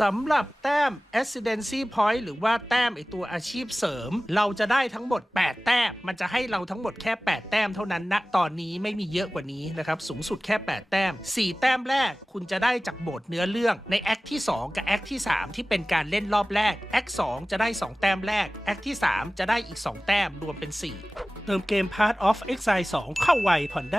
สำหรับแต้ม Ascendancy Point หรือว่าแต้มไอตัวอาชีพเสริม เราจะได้ทั้งหมด 8 แต้ม มันจะให้เราทั้งหมดแค่ 8 แต้มเท่านั้นณตอนนี้ไม่มีเยอะกว่านี้นะครับ สูงสุดแค่ 8 แต้ม 4 แต้มแรกคุณจะได้จากบทเนื้อเรื่องในแอคที่ 2 กับแอคที่ 3 ที่เป็นการเล่นรอบแรกแอค2จะได้ 2 แต้มแรกแอคที่ 3 จะได้อีก 2 แต้มรวมเป็น 4 เติมเกม Part of Exile 2 เข้าไวผ่อนไ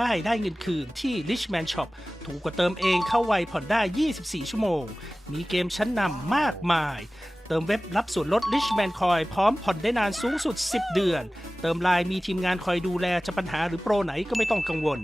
ด้ได้เงินคืนที่ Richman Shop ถูกกว่าเติมเองเข้าไวผ่อนได้ 24 ชั่วโมง มีเกมชั้นนำมากมาย เติมเว็บรับส่วนลด Richman Coin พร้อมผ่อนได้นานสูงสุด 10 เดือน เติมไลน์มีทีมงานคอยดูแลจะปัญหาหรือโปรไหนก็ไม่ต้องกังวล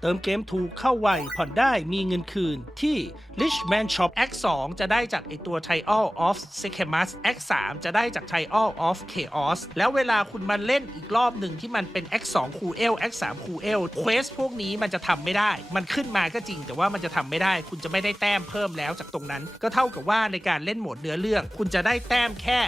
เติมเกมถูกเข้าไวผ่อนได้มีเงินคืนที่ Richman Shop Act 2จะได้จากไอตัว Trial of s e c h e m u s Act 3จะได้จาก Trial of Chaos แล้วเวลาคุณมาเล่นอีกรอบหนึ่งที่มันเป็น Act 2คูเอล Act 3คูเอลเควสพวกนี้มันจะทำไม่ได้ มันขึ้นมาก็จริง แต่ว่ามันจะทำไม่ได้ คุณจะไม่ได้แต้มเพิ่มแล้วจากตรงนั้น ก็เท่ากับว่าในการเล่นโหมดเนื้อเรื่อง คุณจะได้แต้มแค่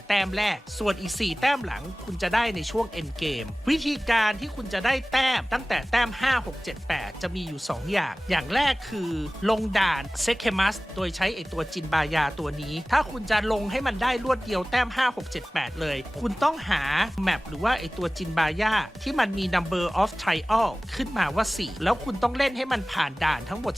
4 แต้มแรก ส่วนอีก 4 แต้มหลัง คุณจะได้ในช่วง end game วิธีการที่คุณจะได้แต้มตั้งแต่แต้ม 5 6 7 8 จะมีอยู่ 2 อย่าง อย่างแรกคือลงด่านเซเคมัสโดยใช้ไอตัวจินบายาตัวนี้ ถ้าคุณจะลงให้มันได้รวดเดียวแต้ม 5 6 7 8 เลย คุณต้องหาแมปหรือว่าไอตัวจินบายาที่มันมี number of trial ขึ้นมาว่า 4 แล้วคุณต้องเล่นให้มันผ่านด่านทั้งหมด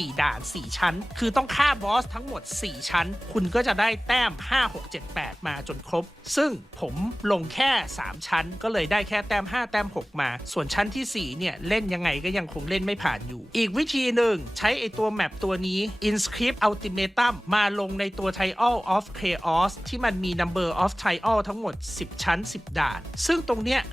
4 ด่าน 4 ชั้น คือต้องฆ่าบอสทั้งหมด 4 ชั้น คุณก็จะได้แต้ม 5 6 7 8 มาจนครบ ซึ่งผมลงแค่ 3 ชั้นก็เลยได้แค่แต้ม 5 แต้ม 6 มา ส่วนชั้นทีสี่4 เนี่ย เล่นยังไงก็ยังคงเล่นไม่ผ่านอยู่ อีกวิธีหนึ่งใช้ไอตัวแมปตัวนี้ Inscript Ultimatum มาลงในตัว Trial of Chaos ที่มันมี Number of Trial ทั้งหมด 10 ชั้น 10 ด่าน ซึ่งตรงเนี้ย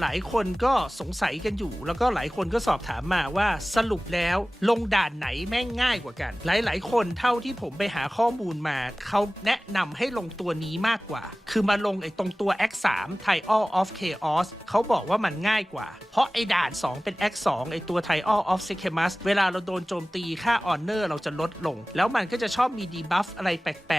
หลายคนก็สงสัยกันอยู่ แล้วก็หลายคนก็สอบถามมาว่าสรุปแล้วลงด่านไหนแม่งง่ายกว่ากัน หลายๆ คนเท่าที่ผมไปหาข้อมูลมาเขาแนะนำให้ลงตัวนี้มากกว่า คือมาลงไอ้ตรงตัว X 3 Trial of Chaos เขาบอกว่ามันง่ายกว่า เพราะไอ้ด่าน 2 เป็น X 2ไอ้ตัว Trial of s e c h e m u s เวลาเราโดนโจมตีค่า Honor เราจะลดลง แล้วมันก็จะชอบมีดีบัฟอะไรแปล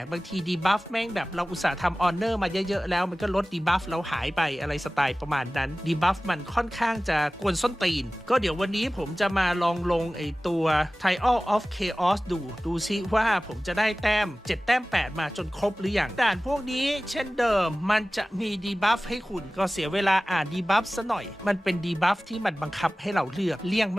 กๆ บางทีดีบัฟแม่งแบบเราอุตส่าห์ทำ Honor มาเยอะๆ แล้วมันก็ลดดีบัฟเราหายไปอะไรสไตล์ประมาณนั้นดีบัฟมันค่อนข้างจะกวนส้นตีน ก็เดี๋ยววันนี้ผมจะมาลองลงไอตัว t i a l of Chaos ดู ดูซิว่าผมจะได้แต้ม 7 แต้ม 8 มาจนครบหรือยังด่านพวกนี้เช่นเดิมมันจะมีดีบัฟให้คุณก็เสียเวลาอ่านดีบัฟซะหน่อย มันเป็นดีบัฟที่มันบังคับให้เราเลือกเลี่ยงไ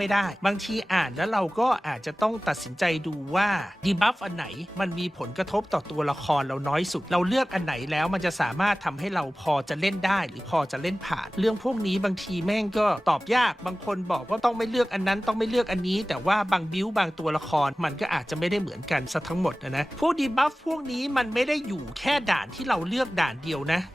ม่ได้บางางทีอ่านแล้วเราก็อาจจะต้องตัดสินใจดูว่าดีบัฟอันไหนมันมีผลกระทบต่อตัวละครเราน้อยสุด เราเลือกอันไหนแล้วมันจะสามารถทำให้เราพอจะเล่นได้ หรือพอจะเล่นผ่าน เรื่องพวกนี้บางทีแม่งก็ตอบยากบางคนบอกว่าต้องไม่เลือกอันนั้นต้องไม่เลือกอันนี้ แต่ว่าบางบิวบางตัวละครมันก็อาจจะไม่ได้เหมือนกันซะทั้งหมดนะนะพวกดีบัฟพวกนี้มันไม่ได้อยู่แค่ด่านที่เราเลือกด่านเดียวนะ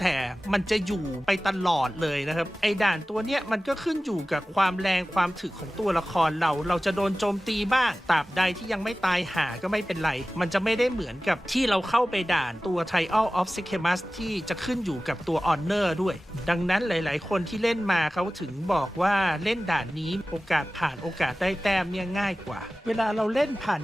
แต่มันจะอยู่ไปตลอดเลยนะครับไอ้ด่านตัวเนี้ยมันก็ขึ้นอยู่กับความแรงความถึกของตัวละครเรา เราจะโดนโจมตีบ้างตราบใดที่ยังไม่ตายหาก็ไม่เป็นไร มันจะไม่ได้เหมือนกับที่เราเข้าไปด่านตัว Trial of s i c h e m u s ที่จะขึ้นอยู่กับตัว Honor ด้วย ดังนั้นหลาย ๆ คนที่เล่นมาเขาถึงบอกว่าเล่นด่านนี้โอกาสผ่านโอกาสได้แต้มเนี่ยง่ายกว่า เวลาเราเล่นผ่าน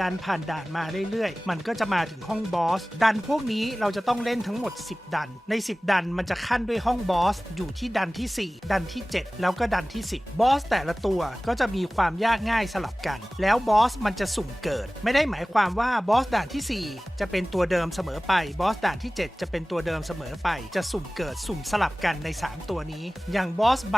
ดันผ่านด่านมาเรื่อย ๆ มันก็จะมาถึงห้องบอส ดันพวกนี้เราจะต้องเล่นทั้งหมด 10 ดัน ใน 10 ดันมันจะขั้นด้วยห้องบอสอยู่ที่ดันที่ 4 ดันที่ 7 แล้วก็ดันที่ 10 บอสแต่ละตัวก็จะมีความยากง่ายสลับกัน แล้วบอสมันจะสุ่มเกิด ไม่ได้หมายความว่าบอสด่านที่ 4 จะเป็นตัวเดิมเสมอไปบอสด่านที่ 7 จะเป็นตัวเดิมเสมอไป จะสุ่มเกิดสุ่มสลับกันใน 3 ตัวนี้ อย่างบอสบ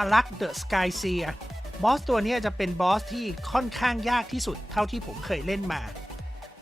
าลักเดอะสกายเซียบอสตัวนี้จะเป็นบอสที่ค่อนข้างยากที่สุดเท่าที่ผมเคยเล่นมา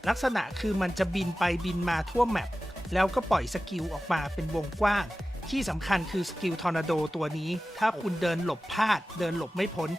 ลักษณะคือมันจะบินไปบินมาทั่วแมปแล้วก็ปล่อยสกิลออกมาเป็นวงกว้าง ที่สำคัญคือสกิลทอร์นาโดตัวนี้ ถ้าคุณเดินหลบพลาด เดินหลบไม่พ้น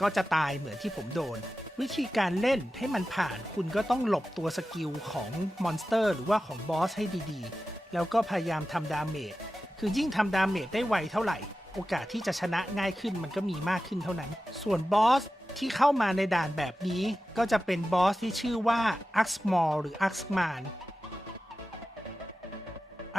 ก็จะตายเหมือนที่ผมโดน วิธีการเล่นให้มันผ่านคุณก็ต้องหลบตัวสกิลของมอนสเตอร์หรือว่าของบอสให้ดีๆ แล้วก็พยายามทำดาเมจคือยิ่งทำดาเมจได้ไวเท่าไหร่ โอกาสที่จะชนะง่ายขึ้นมันก็มีมากขึ้นเท่านั้น ส่วนบอสที่เข้ามาในด่านแบบนี้ ก็จะเป็นบอสที่ชื่อว่า a x m o r หรือ a x m a n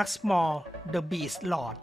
a x m o r the Beast Lord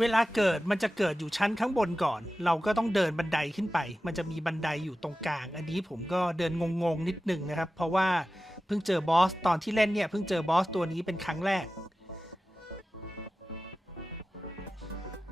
เวลาเกิดมันจะเกิดอยู่ชั้นข้างบนก่อน เราก็ต้องเดินบันไดขึ้นไป มันจะมีบันไดอยู่ตรงกลาง อันนี้ผมก็เดินงงๆนิดนึงนะครับ เพราะว่าเพิ่งเจอบอสตอนที่เล่นเนี่ยเพิ่งเจอบอสตัวนี้เป็นครั้งแรก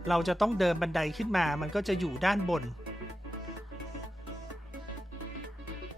เราจะต้องเดินบันไดขึ้นมา มันก็จะอยู่ด้านบน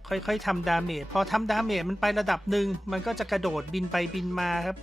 ค่อยๆทำดาเมจพอทำดาเมจมันไประดับหนึ่งมันก็จะกระโดดบินไปบินมาครับ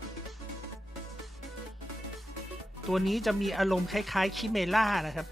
ตัวนี้จะมีอารมณ์คล้ายๆคิเมล่านะครับ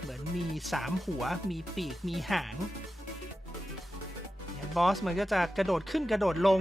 เหมือนมี 3 หัว มีปีก มีหางเนี่ยบอสมันก็จะกระโดดขึ้นกระโดดลง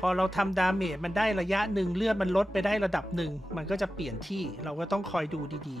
พอเราทำดาเมจมันได้ระยะหนึ่งเลือดมันลดไปได้ระดับหนึ่ง มันก็จะเปลี่ยนที่เราก็ต้องคอยดูดี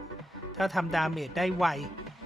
ๆ ถ้าทำดาเมจได้ไว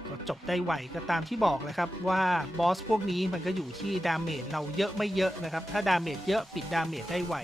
ก็จบได้ไวก็ตามที่บอกเลยครับว่าบอสพวกนี้มันก็อยู่ที่ดาเมจเราเยอะไม่เยอะนะครับ ถ้าดาเมจเยอะปิดดาเมจได้ไว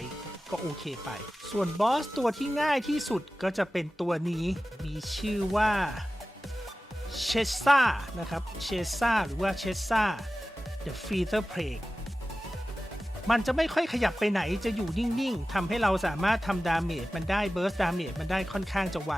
ก็โอเคไป ส่วนบอสตัวที่ง่ายที่สุดก็จะเป็นตัวนี้ มีชื่อว่าเชสซ่านะครับ เชสซ่าหรือว่าเชสซ่า The Feather Plague มันจะไม่ค่อยขยับไปไหนจะอยู่นิ่ง ๆทำให้เราสามารถทำดาเมจมันได้เบิร์สดาเมจมันได้ค่อนข้างจะไว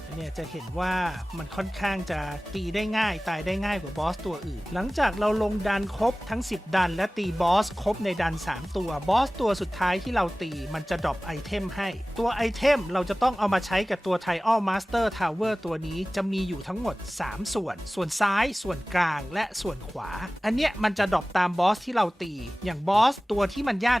เนี่ยจะเห็นว่ามันค่อนข้างจะตีได้ง่ายตายได้ง่ายกว่าบอสตัวอื่น หลังจากเราลงดันครบทั้ง 10 ดัน และตีบอสครบในดัน 3 ตัวบอสตัวสุดท้ายที่เราตีมันจะดรอปไอเทมให้ ตัวไอเทมเราจะต้องเอามาใช้กับตัว t i อ l Master Tower ตัวนี้จะมีอยู่ทั้งหมด 3 ส่วน ส่วนซ้ายส่วนกลางและส่วนขวา อันเนี้ยมันจะดรอปตามบอสที่เราตี อย่างบอสตัวที่มันยาก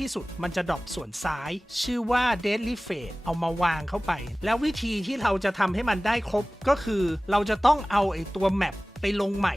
ที่สุด มันจะดรอปส่วนซ้าย ชื่อว่า Deadly Fate เอามาวางเข้าไป แล้ววิธีที่เราจะทำให้มันได้ครบก็คือเราจะต้องเอาไอ้ตัวแมปไปลงใหม่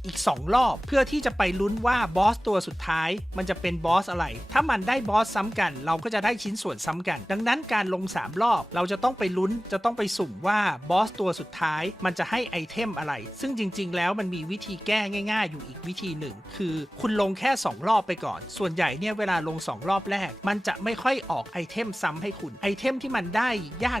อีก 2 รอบ เพื่อที่จะไปลุ้นว่าบอสตัวสุดท้าย มันจะเป็นบอสอะไร ถ้ามันได้บอสซ้ำกัน เราก็จะได้ชิ้นส่วนซ้ำกัน ดังนั้นการลง 3 รอบ เราจะต้องไปลุ้นจะต้องไปสุ่มว่าบอสตัวสุดท้าย มันจะให้ไอเทมอะไร ซึ่งจริง ๆ แล้วมันมีวิธีแก้ง่าย ๆ อยู่อีกวิธีหนึ่ง คือคุณลงแค่ 2 รอบไปก่อน ส่วนใหญ่เนี่ยเวลาลง 2 รอบแรก มันจะไม่ค่อยออกไอเทมซ้ำให้คุณไอเทมที่มันได้ยาก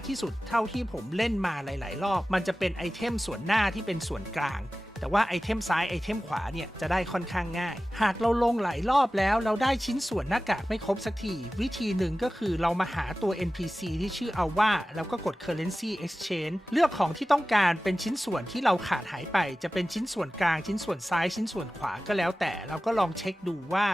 ที่สุดเท่าที่ผมเล่นมาหลาย ๆ รอบ มันจะเป็นไอเทมส่วนหน้าที่เป็นส่วนกลาง แต่ว่าไอเทมซ้ายไอเทมขวาเนี่ยจะได้ค่อนข้างง่าย หากเราลงหลายรอบแล้วเราได้ชิ้นส่วนหน้ากากไม่ครบสักที วิธีหนึ่งก็คือเรามาหาตัว NPC ที่ชื่อเอาว่าแล้วก็กด currency exchange เลือกของที่ต้องการเป็นชิ้นส่วนที่เราขาดหายไป จะเป็นชิ้นส่วนกลางชิ้นส่วนซ้ายชิ้นส่วนขวาก็แล้วแต่เราก็ลองเช็คดูว่า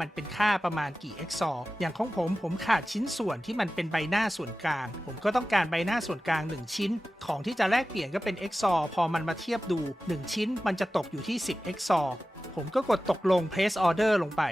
มันเป็นค่าประมาณกี่ XOR อย่างของผมผมขาดชิ้นส่วนที่มันเป็นใบหน้าส่วนกลาง ผมก็ต้องการใบหน้าส่วนกลาง 1 ชิ้น ของที่จะแลกเปลี่ยนก็เป็น XOR พอมันมาเทียบดู 1 ชิ้นมันจะตกอยู่ที่ 10 XOR ผมก็กดตกลง place order ลงไป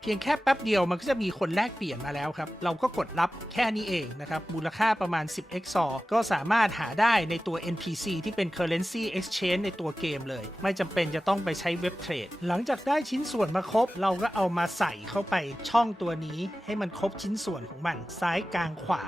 เพียงแค่แป๊บเดียวมันก็จะมีคนแลกเปลี่ยนมาแล้วครับ เราก็กดรับแค่นี้เองนะครับ มูลค่าประมาณ 10 XOR ก็สามารถหาได้ในตัว NPC ที่เป็น currency exchange ในตัวเกมเลย ไม่จำเป็นจะต้องไปใช้เว็บเทรด หลังจากได้ชิ้นส่วนมาครบ เราก็เอามาใส่เข้าไปช่องตัวนี้ ให้มันครบชิ้นส่วนของมัน ซ้ายกลางขวา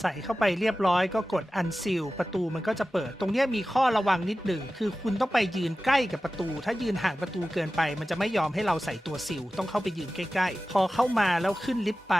ใส่เข้าไปเรียบร้อยก็กด unseal ประตูมันก็จะเปิด ตรงนี้มีข้อระวังนิดหนึ่งคือคุณต้องไปยืนใกล้กับประตู ถ้ายืนห่างประตูเกินไป มันจะไม่ยอมให้เราใส่ตัวซิลต้องเข้าไปยืนใกล้ ๆ พอเข้ามาแล้วขึ้นลิฟต์ไป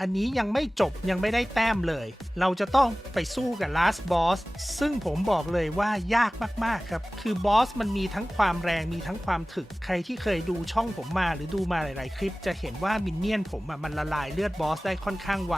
อันนี้ยังไม่จบยังไม่ได้แต้มเลย เราจะต้องไปสู้กับ last boss ซึ่งผมบอกเลยว่ายากมากๆครับ คือบอสมันมีทั้งความแรงมีทั้งความถึก ใครที่เคยดูช่องผมมาหรือดูมาหลาย ๆ คลิป จะเห็นว่ามินเนี่ยนผมมันละลายเลือดบอสได้ค่อนข้างไว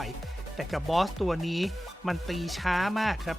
แต่กับบอสตัวนี้มันตีช้ามากครับ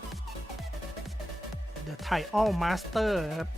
The t i a l Master ครับ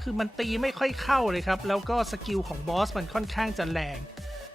คือมันตีไม่ค่อยเข้าเลยครับ แล้วก็สกิลของบอสมันค่อนข้างจะแรง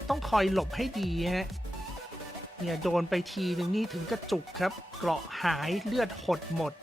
ต้องคอยหลบให้ดีฮะ เนี่ยโดนไปทีหนึ่งนี่ถึงกระจุกครับ เกราะหายเลือดหดหมด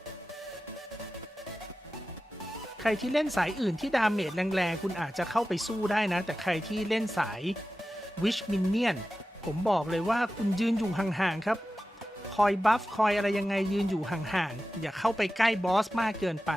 ใครที่เล่นสายอื่นที่ดาเมจแรงๆ คุณอาจจะเข้าไปสู้ได้นะ แต่ใครที่เล่นสาย Wish Minion ผมบอกเลยว่าคุณยืนอยู่ห่างๆครับ คอยบัฟคอยอะไรยังไงยืนอยู่ห่างๆ อย่าเข้าไปใกล้บอสมากเกินไป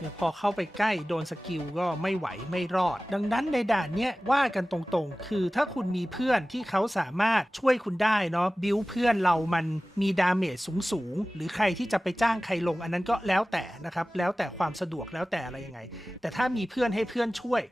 เดี๋ยพอเข้าไปใกล้โดนสกิลก็ไม่ไหวไม่รอด ดังนั้นในด่านเนี้ยว่ากันตรงๆ คือถ้าคุณมีเพื่อนที่เขาสามารถช่วยคุณได้เนาะบิวเพื่อนเรามันมีดาเมจสูงๆ หรือใครที่จะไปจ้างใครลงอันนั้นก็แล้วแต่นะครับ แล้วแต่ความสะดวกแล้วแต่อะไรยังไง แต่ถ้ามีเพื่อนให้เพื่อนช่วย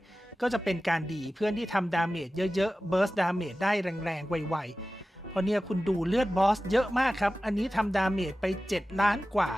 ก็จะเป็นการดีเพื่อนที่ทำดาเมจเยอะๆเบิร์สดาเมจได้แรงๆไวๆเพราะเนี่ยคุณดูเลือดบอสเยอะมากครับ อันนี้ทำดาเมจไป 7 ล้านกว่า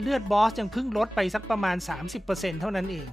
เลือดบอสยังเพิ่งลดไปสักประมาณ 30%เท่านั้นเอง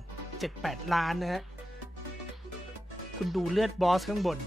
7-8 ล้านนะฮะ คุณดูเลือดบอสข้างบน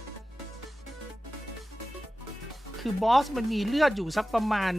คือบอสมันมีเลือดอยู่สักประมาณ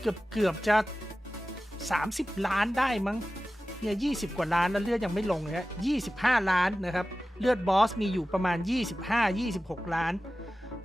เกือบเกือบจะ 30 ล้านได้มั้ง เนี่ย20กว่าล้านแล้วเลือดยังไม่ลงเลยฮะ25ล้านนะครับ เลือดบอสมีอยู่ประมาณ 25-26 ล้าน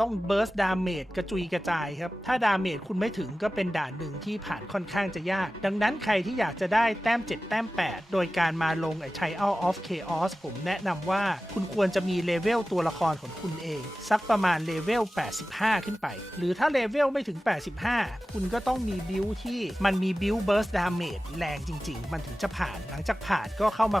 ต้อง burst damage กระจุยกระจายครับ ถ้า damage คุณไม่ถึงก็เป็นด่านหนึ่งที่ผ่านค่อนข้างจะยาก ดังนั้นใครที่อยากจะได้แต้ม 7 แต้ม 8 โดยการมาลงไอ้ Trial of Chaos ผมแนะนำว่าคุณควรจะมีเลเวลตัวละครของคุณเอง สักประมาณเลเวล 85 ขึ้นไป หรือถ้าเลเวลไม่ถึง 85 คุณก็ต้องมีบิลที่มันมีบิล burst damage แรงจริง ๆ มันถึงจะผ่าน หลังจากผ่านก็เข้ามา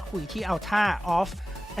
คุยที่ Alta of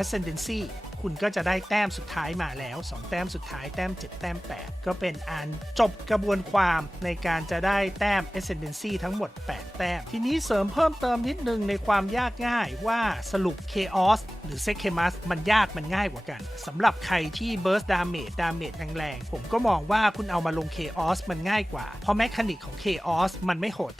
Ascendancy คุณก็จะได้แต้มสุดท้ายมาแล้ว 2 แต้มสุดท้ายแต้ม 7 แต้ม 8 ก็เป็นอันจบกระบวนความในการจะได้แต้ม Ascendancy ทั้งหมด 8 แต้ม ทีนี้เสริมเพิ่มเติมนิดนึงในความยากง่ายว่าสรุป Chaos หรือ s e k e m a s มันยากมันง่ายกว่ากันสำหรับใครที่ Burst Damage Damage แรงๆ ผมก็มองว่าคุณเอามาลง Chaos มันง่ายกว่า เพราะแมคานิกของ Chaos มันไม่โหด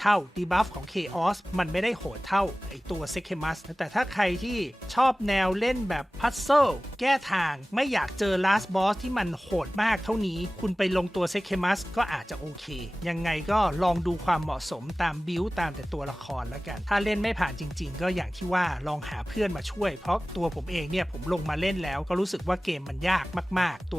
เท่า Debuff ของ Chaos มันไม่ได้โหดเท่าไอตัว s e k e m a s แต่ถ้าใครที่ชอบแนวเล่นแบบ Puzzle แก้ทาง ไม่อยากเจอ Last Boss ที่มันโหดมากเท่านี้ คุณไปลงตัว s e k e m a s ก็อาจจะโอเค ยังไงก็ลองดูความเหมาะสมตามบิวตามแต่ตัวละครแล้วกัน ถ้าเล่นไม่ผ่านจริง ๆ ก็อย่างที่ว่าลองหาเพื่อนมาช่วย เพราะตัวผมเองเนี่ยผมลงมาเล่นแล้วก็รู้สึกว่าเกมมันยากมาก ๆ ตั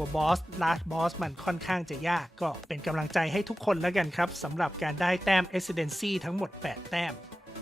วบอส Last Boss มันค่อนข้างจะยาก ก็เป็นกำลังใจให้ทุกคนแล้วกันครับสำหรับการได้แต้ม Ascendancy ทั้งหมด 8 แต้ม